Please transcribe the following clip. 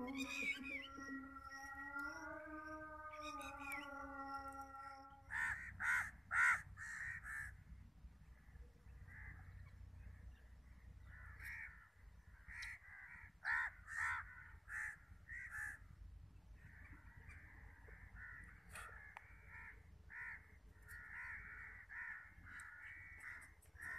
Oh, my God.